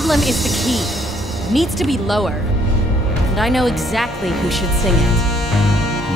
problem is the key. Needs to be lower. And I know exactly who should sing it.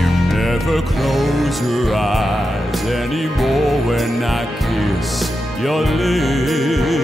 You never close your eyes anymore when I kiss your lips.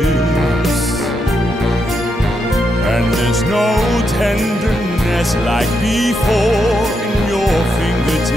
And there's no tenderness like before in your fingertips.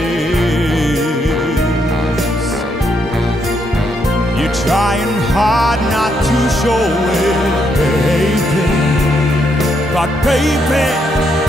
You're trying hard not to show it. But baby,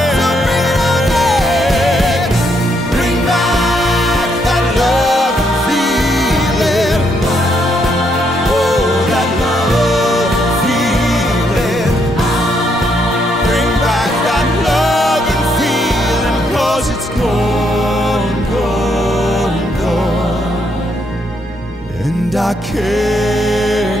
I care.